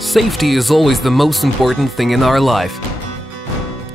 Safety is always the most important thing in our life.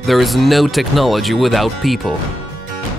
There is no technology without people.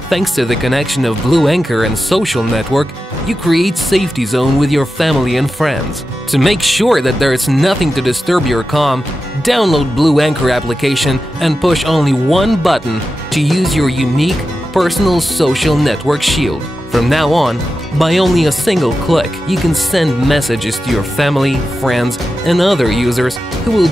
Thanks to the connection of Blueanker and social network, you create safety zone with your family and friends. To make sure that there is nothing to disturb your calm, download Blueanker application and push only one button to use your unique personal social network shield. From now on, by only a single click, you can send messages to your family, friends, and other users who will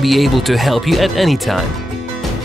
be able to help you at any time.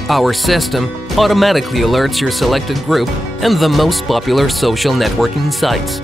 Our system automatically alerts your selected group and the most popular social networking sites.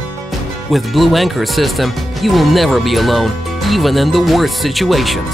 With Blueanker system, you will never be alone, even in the worst situations.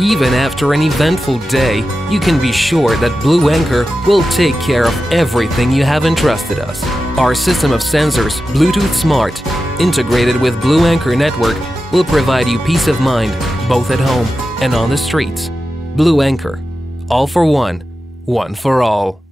Even after an eventful day, you can be sure that Blueanker will take care of everything you have entrusted us. Our system of sensors, Bluetooth Smart, integrated with Blueanker network, will provide you peace of mind, both at home and on the streets. Blueanker. All for one, one for all.